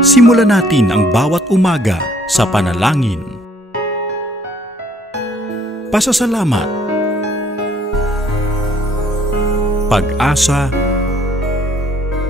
Simulan natin ang bawat umaga sa panalangin. Pasasalamat. Pag-asa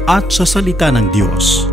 at sa salita ng Diyos.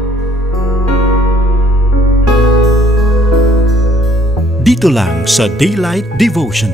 Dito lang sa Daylight Devotion.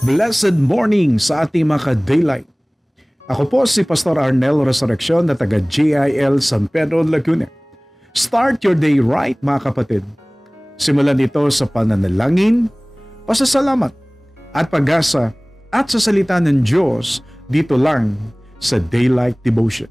Blessed morning sa ating mga daylight. Ako po si Pastor Arnel Resurrection na taga GIL San Pedro, Laguna. Start your day right mga kapatid. Simulan ito sa pananalangin, pasasalamat at pag-asa at sa salita ng Diyos dito lang sa Daylight Devotion.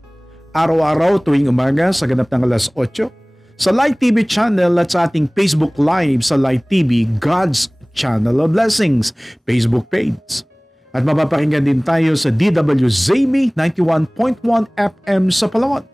Araw-araw tuwing umaga sa ganap ng alas 8, sa Light TV channel at sa ating Facebook Live sa Light TV, God's Channel of Blessings Facebook page. At mapapakinggan din tayo sa DWZB 91.1 FM sa Palawan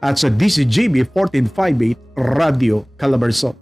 at sa DCJB 1458 Radio Calabarzon.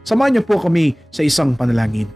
Samahan niyo po kami sa isang panalangin.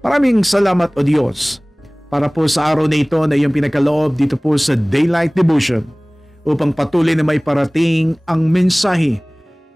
Maraming salamat o Diyos para po sa araw na ito na iyong pinagkaloob dito po sa Daylight Devotion upang patuloy na may parating ang mensahe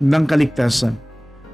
ng kaligtasan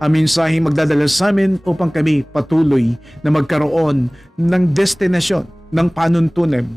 ang mensahe magdadala sa amin upang kami patuloy na magkaroon ng destinasyon, ng panuntunan,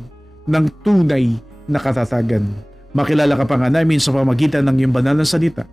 ng tunay na katatagan. Makilala ka pa nga namin sa pamagitan ng iyong banal na salita.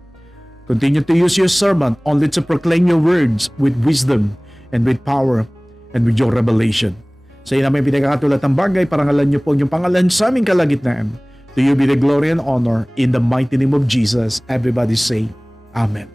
Continue to use your sermon only to proclaim your words with wisdom and with power and with your revelation. Sa iyo namin pinagkakatulat ng bagay, parangalan niyo po yung pangalan sa aming kalagitnaan. To you be the glory and honor in the mighty name of Jesus. Everybody say, Amen.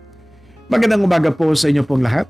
Magandang umaga po sa inyo pong lahat.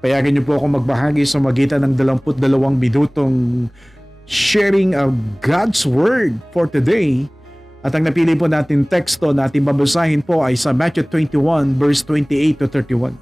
Payagan niyo po ako magbahagi sa magitan ng 22 minutong sharing of God's Word for today. At ang napili po natin teksto na ating babasahin po ay sa Matthew 21 verse 28 to 31.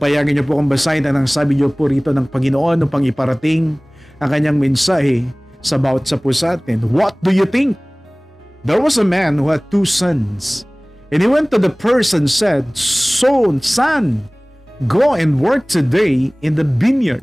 Payagan niyo po akong basahin ang sabi niyo po rito ng Panginoon upang iparating ang kanyang mensahe sa bawat sa po sa atin. What do you think? There was a man who had two sons. And he went to the first and said, Son, son, go and work today in the vineyard.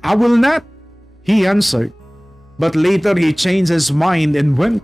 I will not, he answered. But later he changed his mind and went.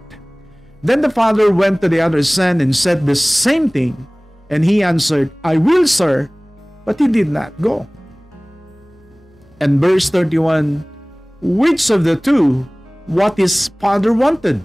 Then the father went to the other son and said the same thing. And he answered, I will, sir. But he did not go. And verse 31 Which of the two what his father wanted?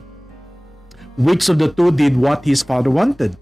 Which of the two did what his father wanted?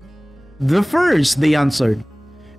The first, they answered.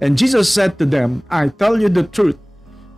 And Jesus said to them, I tell you the truth.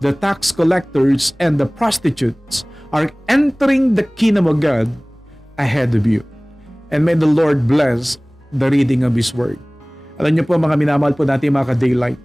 The tax collectors and the prostitutes are entering the kingdom of God ahead of you. And may the Lord bless the reading of His Word. Alam niyo po mga minamahal po natin mga ka-daylight.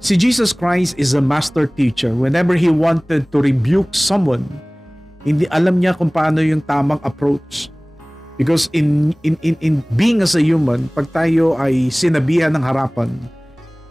Si Jesus Christ is a master teacher. Whenever He wanted to rebuke someone, hindi alam niya kung paano yung tamang approach Because in, in, in, in being as a human, pag tayo ay sinabihan ng harapan,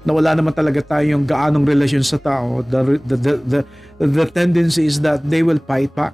na wala naman talaga tayong gaanong relasyon sa tao, the, the, the, the, the tendency is that they will fight back.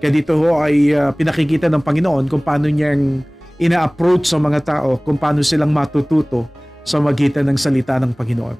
Kaya dito ho ay uh, pinakikita ng Panginoon kung paano niyang ina-approach sa mga tao, kung paano silang matututo sa magitan ng salita ng Panginoon.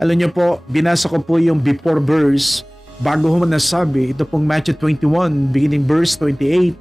Alam niyo po, binasa ko po yung before verse bago ho nasabi, ito pong Matthew 21, beginning verse 28,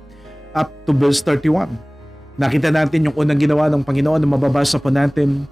up to verse 31. Nakita natin yung unang ginawa ng Panginoon na mababasa po natin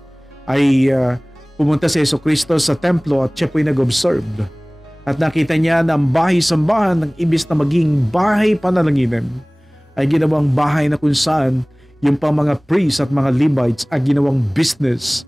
ay uh, pumunta si Yeso Kristo sa templo at siya po'y nag-observe. At nakita niya na ang bahay-sambahan ng ibis na maging bahay panalanginin ay ginawang bahay na kung saan yung pang mga priests at mga Levites ay ginawang business.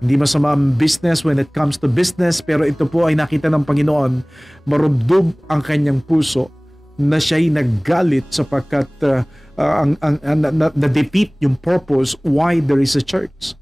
Hindi masama ang business when it comes to business pero ito po ay nakita ng Panginoon marubdob ang kanyang puso na siya'y naggalit sapagkat uh, uh, ang, ang, ang na, na, defeat yung purpose why there is a church.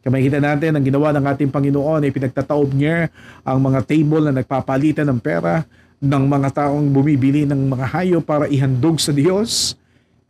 Kaya makikita natin ang ginawa ng ating Panginoon ay pinagtataob niya ang mga table na nagpapalitan ng pera ng mga taong bumibili ng mga hayop para ihandog sa Diyos.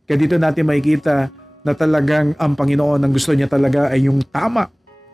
Kaya dito natin makikita na talagang ang Panginoon ang gusto niya talaga ay yung tama,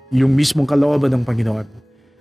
yung mismong kalooban ng Panginoon.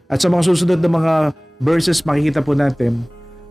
At sa mga susunod na mga verses makikita po natin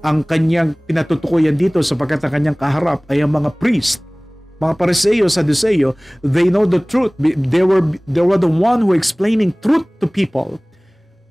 ang kanyang pinatutukoyan dito sapagkat ang kanyang kaharap ay ang mga priest, mga pariseo sa Saduseo, they know the truth. They were, they were the one who explaining truth to people.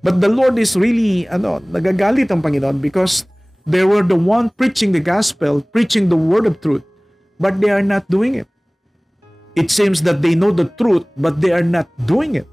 But the Lord is really, ano, nagagalit ang Panginoon because they were the one preaching the gospel, preaching the word of truth, but they are not doing it. It seems that they know the truth but they are not doing it.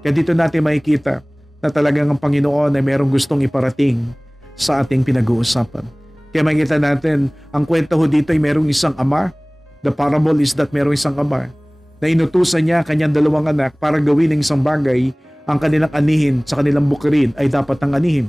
Kaya dito natin makikita na talagang ang Panginoon ay merong gustong iparating sa ating pinag-uusapan. Kaya makikita natin, ang kwento ho dito ay merong isang ama. The parable is that merong isang ama na inutusan niya kanyang dalawang anak para gawin ng isang bagay ang kanilang anihin sa kanilang bukirin ay dapat ang anihin.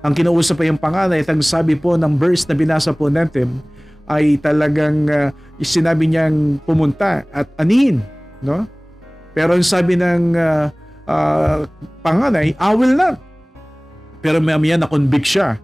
Ang kinausap pa yung panganay at ang sabi po ng verse na binasa po natin ay talagang uh, sinabi niyang pumunta at anihin. No? Pero ang sabi ng uh, uh, panganay, I will not. Pero mamaya na-convict siya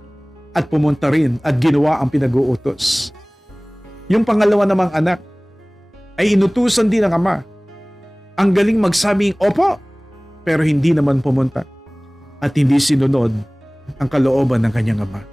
at pumunta rin at ginawa ang pinag-uutos. Yung pangalawa namang anak ay inutusan din ng ama. Ang galing magsabing, opo, pero hindi naman pumunta at hindi sinunod ang kalooban ng kanyang ama.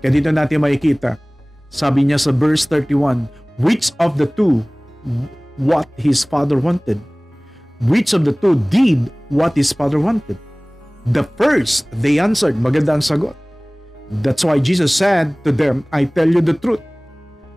Kaya dito natin makikita, sabi niya sa verse 31, which of the two what his father wanted? Which of the two did what his father wanted? The first, they answered, maganda ang sagot. That's why Jesus said to them, I tell you the truth.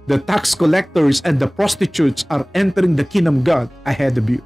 The tax collectors and the prostitutes are entering the kingdom of God ahead of you.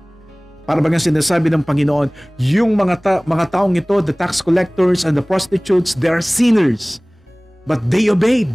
Para bagang sinasabi ng Panginoon, yung mga, ta- mga taong ito, the tax collectors and the prostitutes, they are sinners. But they obeyed.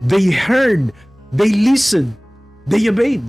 They heard. They listened. They obeyed.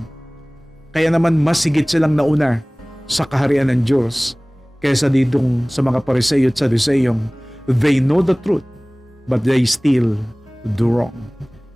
Kaya naman mas higit silang nauna sa kaharian ng Diyos kaysa ditong sa mga pariseyo at saduseyong they know the truth but they still do wrong.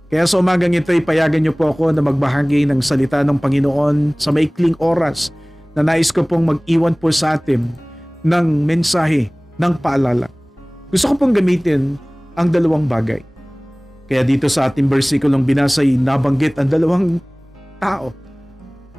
Kaya sa umagang ito, ipayagan niyo po ako na magbahagi ng salita ng Panginoon sa maikling oras na nais ko pong mag-iwan po sa atin ng mensahe, ng paalala. Gusto ko pong gamitin ang dalawang bagay. Kaya dito sa ating versikulong binasa ay nabanggit ang dalawang tao.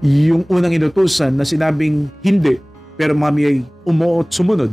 Yung unang inutusan na sinabing hindi, pero mami ay umuo at sumunod.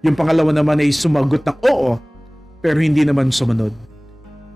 Yung pangalawa naman ay sumagot ng oo, pero hindi naman sumunod.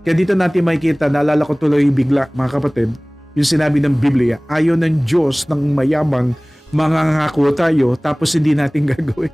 Kaya dito natin makikita, naalala ko tuloy bigla mga kapatid, yung sinabi ng Biblia, ayaw ng Diyos ng mayamang mangangako tayo tapos hindi natin gagawin.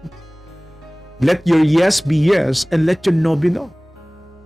Let your yes be yes and let your no be no.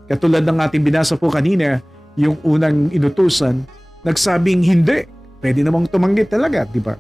Katulad ng ating binasa po kanina, yung unang inutusan, nagsabing hindi. Pwede namang tumanggi talaga, di ba?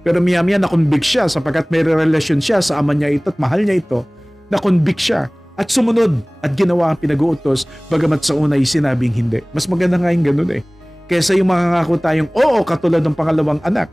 Pero miya-miya na-convict siya sapagkat may relasyon siya sa ama niya ito at mahal niya ito, na-convict siya at sumunod at ginawa ang pinag-uutos bagamat sa una ay sinabing hindi. Mas maganda nga yung ganun eh. Kesa yung mga tayong oo katulad ng pangalawang anak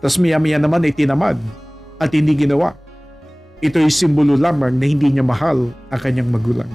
tapos miya-miya naman ay tinamad at hindi ginawa. Ito ay simbolo lamang na hindi niya mahal ang kanyang magulang.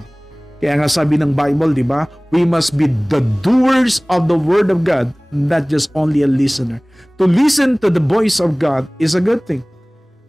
Kaya nga sabi ng Bible, di ba? We must be the doers of the Word of God, not just only a listener. To listen to the voice of God is a good thing.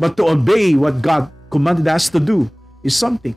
But to obey what God commanded us to do is something.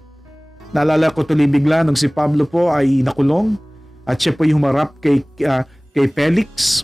Naalala ko tuloy bigla nung si Pablo po ay nakulong at siya po yung humarap kay, uh, kay Felix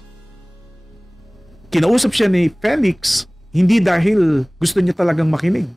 Kinausap siya ni Felix hindi dahil gusto niya talagang makinig,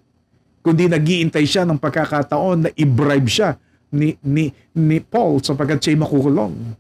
kundi nagiintay siya ng pagkakataon na i-bribe siya ni, ni, ni Paul sapagkat siya'y makukulong.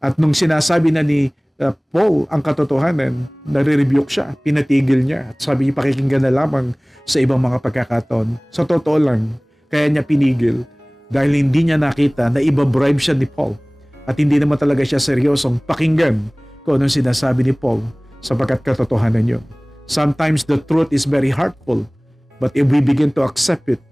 At nung sinasabi na ni uh, Paul ang katotohanan, nare-rebuke siya, pinatigil niya. At sabi niya, pakikinggan na lamang sa ibang mga pagkakataon. Sa totoo lang, kaya niya pinigil dahil hindi niya nakita na iba-bribe siya ni Paul. At hindi naman talaga siya seryosong pakinggan kung anong sinasabi ni Paul sapagkat katotohanan yun. Sometimes the truth is very hurtful, but if we begin to accept it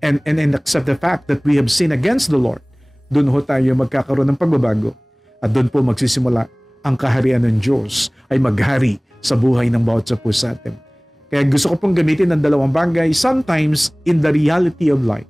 and, and, and accept the fact that we have sinned against the Lord, doon ho tayo magkakaroon ng pagbabago at doon po magsisimula ang kaharian ng Diyos ay maghari sa buhay ng bawat sa po sa atin. Kaya gusto ko pong gamitin ng dalawang bagay. Sometimes, in the reality of life,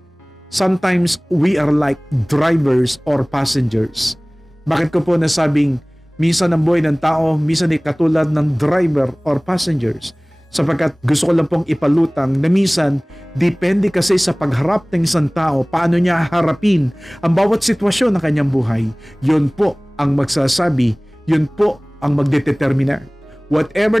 sometimes we are like drivers or passengers. Bakit ko po nasabing Minsan ang buhay ng tao, minsan ay katulad ng driver or passengers. Sapagkat gusto ko lang pong ipalutang na minsan, depende kasi sa pagharap ng isang tao, paano niya harapin ang bawat sitwasyon ng kanyang buhay. Yun po ang magsasabi, yun po ang magdetermina. Whatever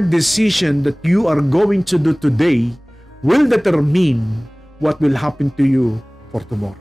decision that you are going to do today will determine what will happen to you for tomorrow.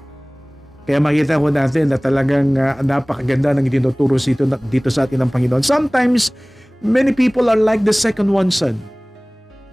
Kaya makita ko natin na talagang uh, napakaganda ng itinuturo dito, dito sa atin ng Panginoon. Sometimes, many people are like the second one son.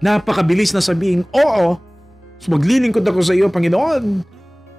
Napakabilis na sabihin, oo, maglilingkod ako sa iyo, Panginoon.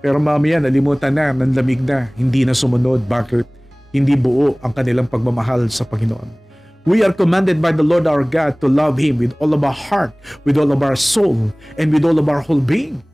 Pero mamaya nalimutan na, nanlamig na, hindi na sumunod. Bakit? Hindi buo ang kanilang pagmamahal sa Panginoon. We are commanded by the Lord our God to love Him with all of our heart, with all of our soul, and with all of our whole being.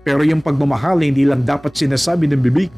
Pero yung pagmamahal hindi lang dapat sinasabi ng bibig.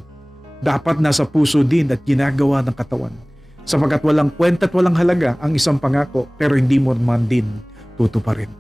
Dapat nasa puso din at ginagawa ng katawan. Sapagkat walang kwenta at walang halaga ang isang pangako pero hindi mo man din tutuparin.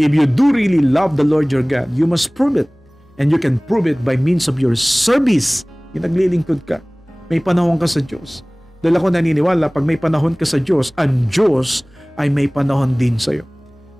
If you do really love the Lord your God, you must prove it. And you can prove it by means of your service. Yung naglilingkod ka. May panahon ka sa Diyos. Dahil ako naniniwala, pag may panahon ka sa Diyos, ang Diyos ay may panahon din sa iyo.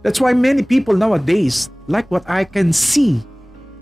That's why many people nowadays, like what I can see,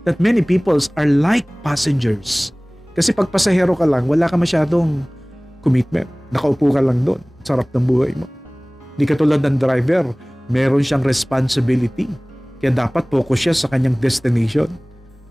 that many people are like passengers. Kasi pag pasahero ka lang, wala ka masyadong commitment. Nakaupo ka lang doon. Sarap ng buhay mo. Hindi katulad ng driver, meron siyang responsibility. Kaya dapat focus siya sa kanyang destination.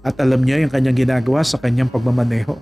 At alam niya yung kanyang ginagawa sa kanyang pagmamaneho.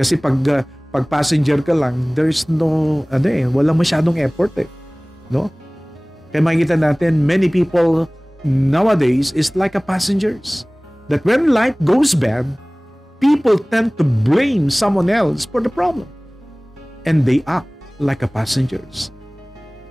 Kasi pag, uh, pag passenger ka lang, there's no, ano eh, walang masyadong effort eh. No? Kaya makikita natin, many people nowadays is like a passengers. That when life goes bad, people tend to blame someone else for the problem. And they act like a passengers.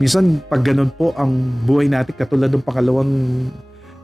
Minsan, pag ganun po ang buhay natin, katulad ng pangalawang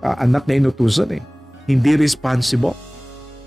uh, anak na inutusan eh. Hindi responsible.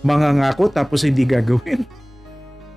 Mangangako tapos hindi gagawin.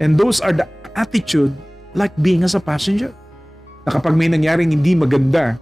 And those are the attitude like being as a passenger. Na kapag may nangyaring hindi maganda,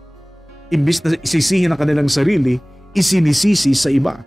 imbis na isisihin ang kanilang sarili, isinisisi sa iba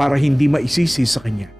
para hindi maisisi sa kanya.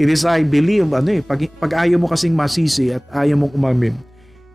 It is, I believe, ano eh, pag, pag ayaw mo kasing masisi at ayaw mong umamin,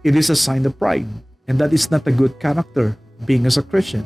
it is a sign of pride. And that is not a good character being as a Christian.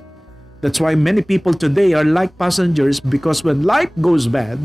That's why many people today are like passengers because when life goes bad,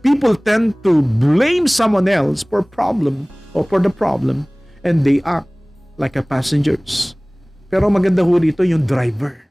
people tend to blame someone else for problem or for the problem and they act like a passengers. Pero maganda ho rito yung driver.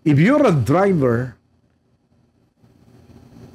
If you're a driver,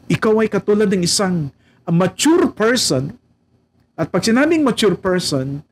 ikaw ay katulad ng isang a mature person at pag sinabing mature person,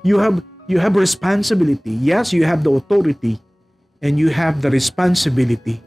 you have you have responsibility. Yes, you have the authority and you have the responsibility.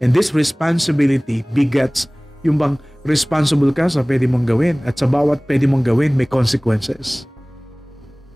And this responsibility begets yung bang responsible ka sa pwede mong gawin at sa bawat pwede mong gawin may consequences.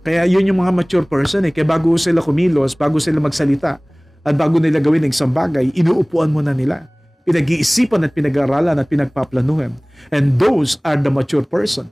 Kaya yun yung mga mature person eh. Kaya bago sila kumilos, bago sila magsalita, at bago nila gawin ng isang bagay, inuupuan mo na nila. Pinag-iisipan at pinag-aralan at pinagpaplanuhan. And those are the mature person.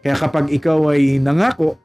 Kaya kapag ikaw ay nangako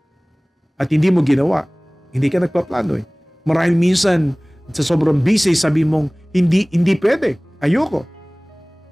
at hindi mo ginawa, hindi ka nagpaplano eh. Marahil minsan sa sobrang busy, sabi mong, hindi, hindi pwede. Ayoko.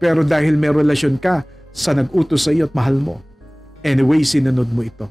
Pero dahil may relasyon ka sa nag-utos sa iyo at mahal mo, anyway, sinunod mo ito.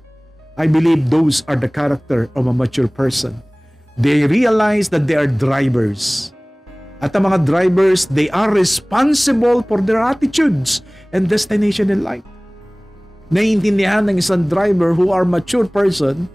I believe those are the character of a mature person. They realize that they are drivers. At ang mga drivers, they are responsible for their attitudes and destination in life. Naiintindihan ng isang driver who are mature person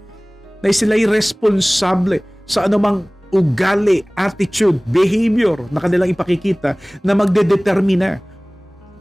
na sila'y responsable sa anumang ugali, attitude, behavior na kanilang ipakikita na magdedetermina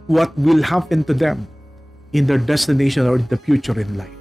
what will happen to them in their destination or in the future in life.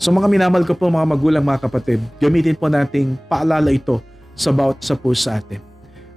So mga minamal ko po mga magulang mga kapatid, gamitin po nating paalala ito sa bawat sa po sa atin.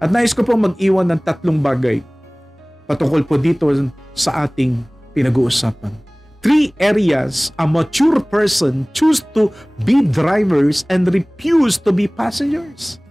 At nais ko po mag-iwan ng tatlong bagay patungkol po dito sa ating pinag-uusapan. Three areas a mature person choose to be drivers and refuse to be passengers.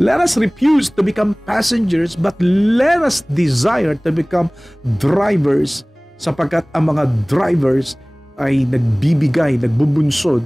Let us refuse to become passengers but let us desire to become drivers sapagkat ang mga drivers ay nagbibigay, nagbubunsod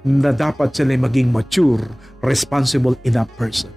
na dapat sila maging mature, responsible enough person.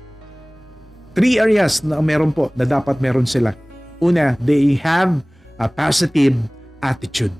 Three areas na meron po na dapat meron sila. Una, they have a positive attitude.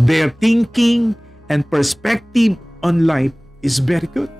Their thinking and perspective on life is very good.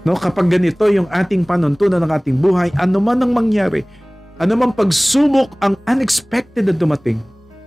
No, kapag ganito yung ating panuntunan ng ating buhay, ano man ang mangyari, ano man pagsubok ang unexpected na dumating,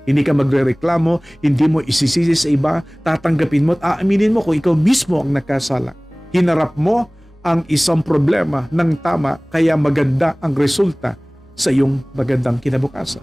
hindi ka magrereklamo, hindi mo isisisi sa iba, tatanggapin mo at aaminin mo kung ikaw mismo ang nakasala. Hinarap mo ang isang problema ng tama kaya maganda ang resulta sa iyong magandang kinabukasan.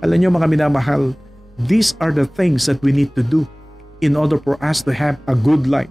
Alam niyo mga minamahal, these are the things that we need to do in order for us to have a good life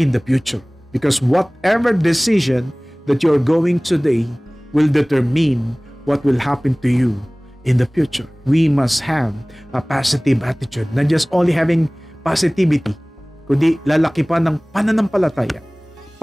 in the future. Because whatever decision that you're going today will determine what will happen to you in the future. We must have a positive attitude, not just only having positivity, kundi lalaki pa ng pananampalataya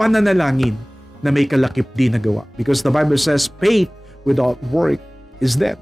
pananalangin na may kalakip din na gawa. Because the Bible says, faith without work is dead.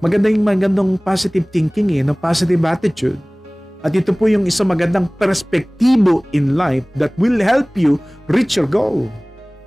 Magandang magandang positive thinking eh, no? positive attitude. At ito po yung isang magandang perspektibo in life that will help you reach your goal.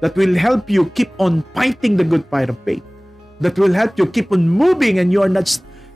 That will help you keep on fighting the good fight of faith. That will help you keep on moving and you are not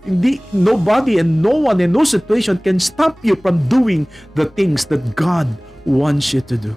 hindi, nobody and no one and no situation can stop you from doing the things that God wants you to do.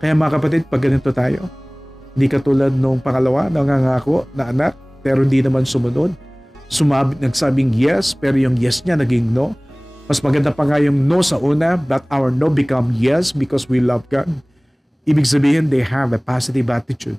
Kaya mga kapatid, pag ganito tayo, hindi katulad nung pangalawa, nangangako na anak, pero hindi naman sumunod. Sumabit, nagsabing yes, pero yung yes niya naging no. Mas maganda pa nga yung no sa una, that our no become yes because we love God. Ibig sabihin, they have a positive attitude.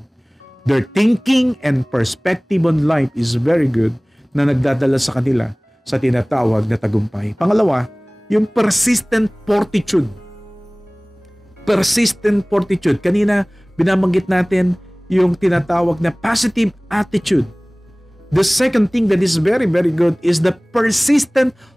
Their thinking and perspective on life is very good na nagdadala sa kanila sa tinatawag na tagumpay. Pangalawa, yung persistent fortitude. Persistent fortitude. Kanina, binabanggit natin yung tinatawag na positive attitude. The second thing that is very, very good is the persistent fortitude.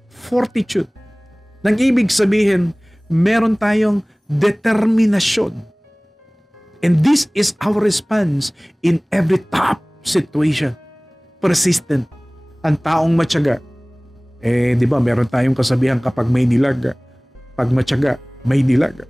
Nang ibig sabihin, meron tayong determinasyon. And this is our response in every top situation. Persistent. Ang taong matyaga. Eh, di ba, meron tayong kasabihan kapag may nilag, pag matyaga, may nilag.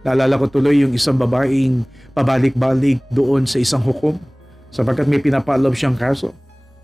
Naalala ko tuloy yung isang babaeng pabalik-balik doon sa isang hukom sapagkat may pinapalove siyang kaso.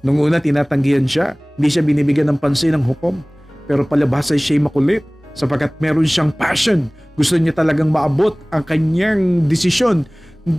Nung una tinatanggihan siya, hindi siya binibigyan ng pansin ng hukom. Pero palabas ay siya makulit sapagkat meron siyang passion. Gusto niya talagang maabot ang kanyang desisyon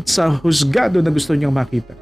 sa husgado na gusto niyang makita.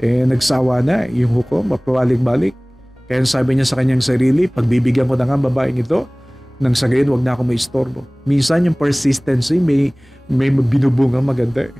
Eh, nagsawa na yung hukom, pabalik-balik. Kaya sabi niya sa kanyang sarili, pagbibigyan ko na nga babaeng ito, nang sa gayon, wag na ako maistorbo. Minsan yung persistency may, may binubunga maganda. Eh.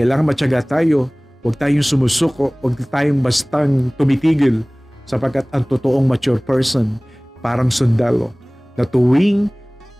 Kailangan matyaga tayo, huwag tayong sumusuko, huwag tayong bastang tumitigil sapagkat ang totoong mature person, parang sundalo, na tuwing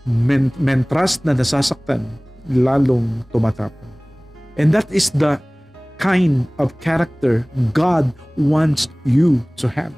men, mentras na nasasaktan, lalong tumatapon. And that is the kind of character God wants you to have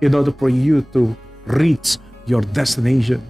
in order for you to reach your destination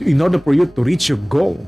in order for you to reach your goal,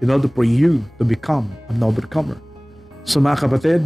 in order for you to become an overcomer. So mga kapatid,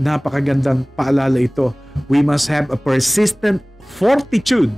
napakagandang paalala ito. We must have a persistent fortitude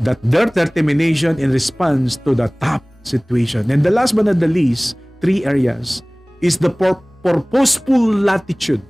that their determination in response to the top situation. And the last but not the least, three areas, is the pur- purposeful latitude.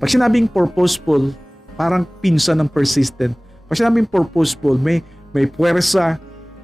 Pag sinabing purposeful, parang pinsa ng persistent. Pag sinabing purposeful, may, may puwersa,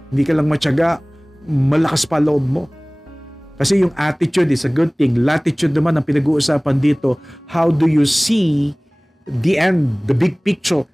hindi ka lang matyaga, malakas pa loob mo. Kasi yung attitude is a good thing. Latitude naman ang pinag-uusapan dito. How do you see the end, the big picture?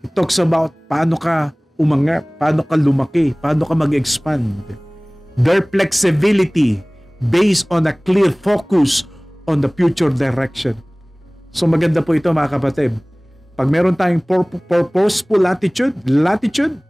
It talks about paano ka umangat, paano ka lumaki, paano ka mag-expand. Their flexibility based on a clear focus on the future direction. So maganda po ito mga kapatid. Pag meron tayong purposeful attitude, latitude,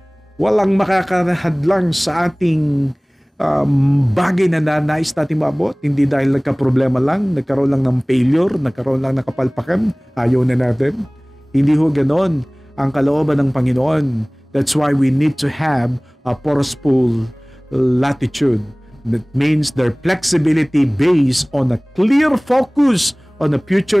walang makakahadlang sa ating um, bagay na nanais natin maabot. Hindi dahil nagka-problema lang, nagkaroon lang ng failure, nagkaroon lang ng kapalpakan, ayaw na natin. Hindi ho ganon ang kalooban ng Panginoon. That's why we need to have a purposeful latitude. That means their flexibility based on a clear focus on a future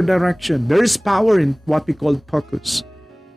direction. There is power in what we call focus.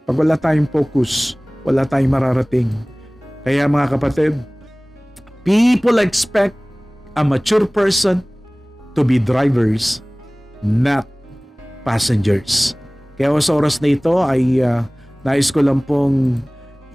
Pag wala tayong focus, wala tayong mararating. Kaya mga kapatid, people expect a mature person to be drivers, not passengers. Kaya sa oras na ito ay uh, nais ko lang pong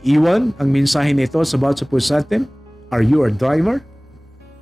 iwan ang mensahe nito sa bawat sa sa atin. Are you a driver?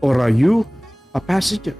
Or are you a passenger?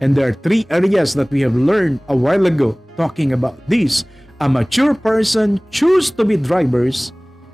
And there are three areas that we have learned a while ago talking about this. A mature person choose to be drivers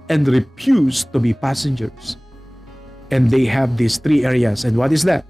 and refuse to be passengers. And they have these three areas. And what is that?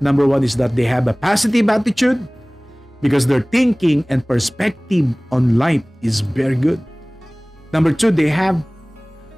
Number one is that they have a positive attitude because their thinking and perspective on life is very good. Number two, they have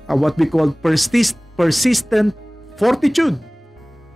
a, what we call persist, persistent fortitude.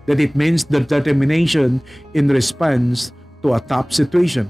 That it means the determination in response to a top situation.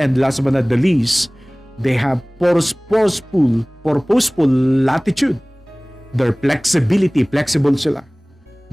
And last but not the least, They have purposeful, purposeful latitude. Their flexibility, flexible sila.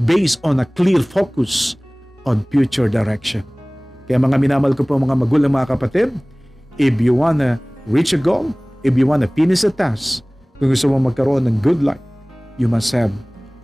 Based on a clear focus on future direction. Kaya mga minamahal ko po mga magulang mga kapatid, if you wanna reach a goal, if you wanna finish a task, kung gusto mo magkaroon ng good life, you must have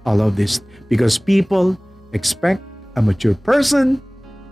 all of this. Because people expect a mature person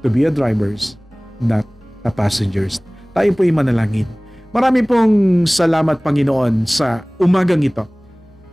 to be a drivers, not a passengers. Tayo po yung manalangin. Marami pong salamat Panginoon sa umagang ito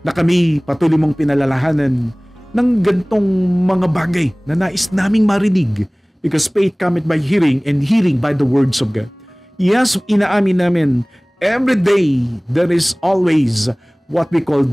na kami patuloy mong pinalalahanan ng gantong mga bagay na nais naming marinig because faith cometh by hearing and hearing by the words of God. Yes, inaamin namin every day there is always what we call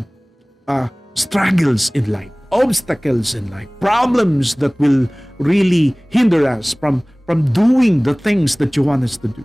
uh, struggles in life, obstacles in life, problems that will really hinder us from from doing the things that you want us to do.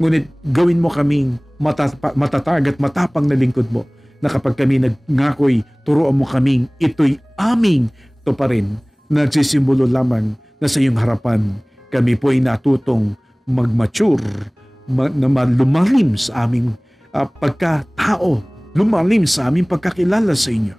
Ngunit gawin mo kaming matata- matatag at matapang na lingkod mo na kapag kami nagngakoy, turuan mo kaming ito'y aming to pa rin. Nagsisimbolo lamang na sa iyong harapan kami po ay natutong mag-mature, ma- na lumalim sa aming uh, pagkatao, lumalim sa aming pagkakilala sa inyo.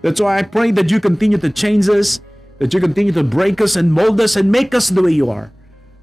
That's why I pray that you continue to change us, that you continue to break us and mold us and make us the way you are.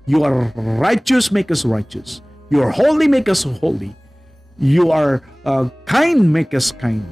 You are righteous, make us righteous. You are holy, make us holy. You are uh, kind, make us kind.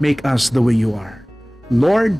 Make us the way you are. Lord,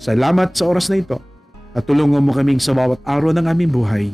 salamat sa oras na ito at tulungan mo kaming sa bawat araw ng aming buhay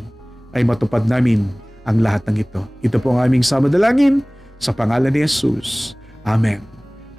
ay matupad namin ang lahat ng ito. Ito po ang aming samadalangin sa pangalan ni Jesus. Amen.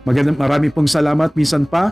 Magandang marami pong salamat minsan pa.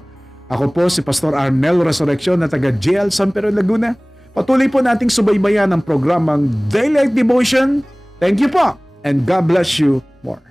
Ako po si Pastor Arnel Resurrection na taga JL San Pedro Laguna. Patuloy po nating subaybayan ang programang Daylight Devotion. Thank you po and God bless you more.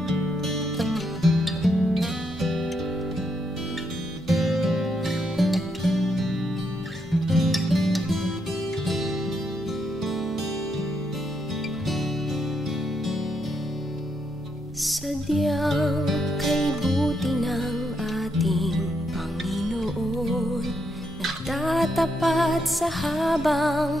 Nagtatapat sa habang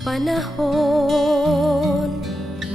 panahon.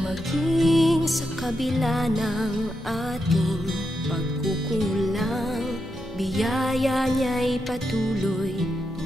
Maging sa kabila ng ating pagkukulang Biyaya niya'y patuloy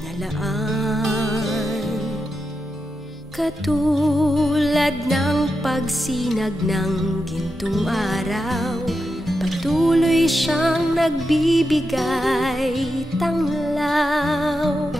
na laan. Katulad ng pagsinag ng gintong araw Patuloy siyang nagbibigay tanglaw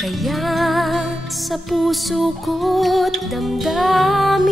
Kaya sa puso ko't damdamin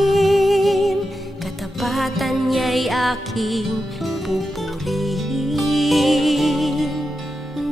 Katapatan niya'y aking pupurihin.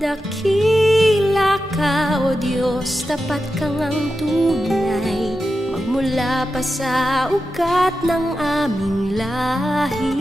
Dakila ka, O Diyos, tapat kang ang tunay. Magmula pa sa ugat ng aming lahi.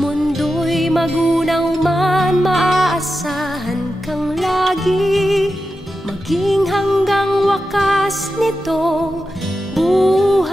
Mundo'y magunaw man, maaasahan kang lagi Maging hanggang wakas nitong buhay.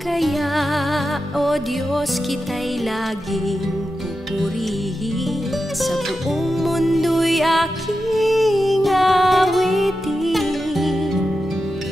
Kaya, O Diyos, kita'y laging pupurihin. Sa buong mundo'y aking awitin.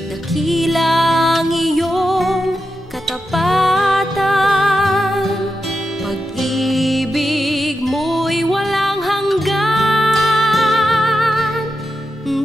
Dakila ang iyong katapatan. Pag-ibig mo'y walang hanggan.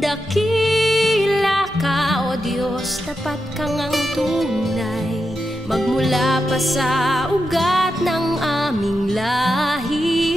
Dakila ka, O Diyos, tapat kang ang tunay. Magmula pa sa ugat ng aming lahi.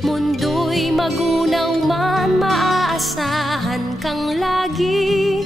Mundo'y magunaw man, maaasahan kang lagi.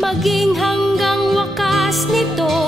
Maging hanggang wakas nitong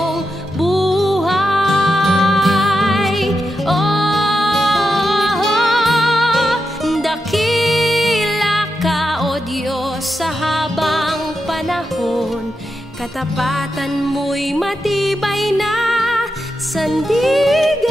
Katapatan mo'y matibay na sandigan.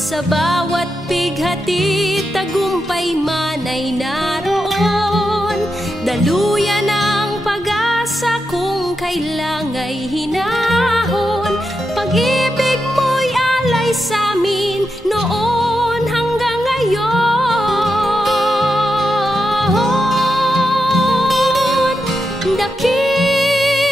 Sa bawat pighati, tagumpay man ay naroon. Daluyan ang pag-asa kung kailangan hinahon. Pag-ibig mo'y alay sa amin noon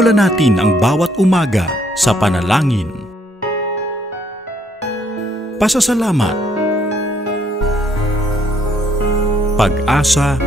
Simulan natin ang bawat umaga sa panalangin. Pasasalamat. Pag-asa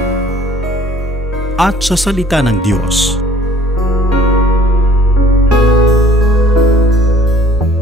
at sa salita ng Diyos.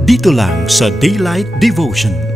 Dito lang sa Daylight Devotion.